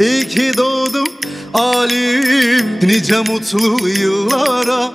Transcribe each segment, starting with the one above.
İyi ki doğdum alim nice mutlu yıllara.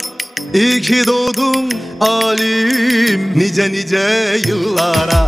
İyi ki doğdum alim nice nice yıllara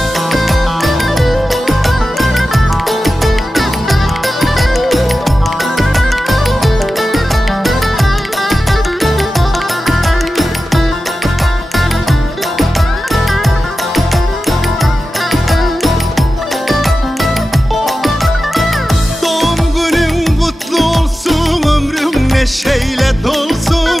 neşeyle dolsun.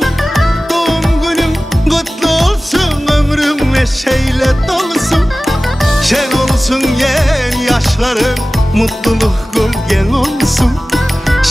Doğum günün kutlu olsun ömrüm neşeyle dolsun. Şen olsun yen yaşların mutluluk gölgen olsun.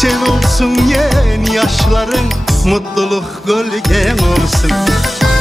Şen olsun yen yaşların mutluluk gölgen olsun.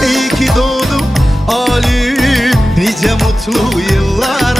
İyi ki doğdum alim nice mutlu yıllara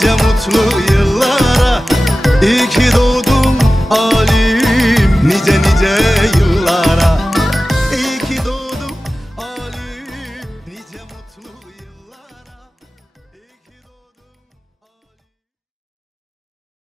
nice mutlu yıllara. İyi ki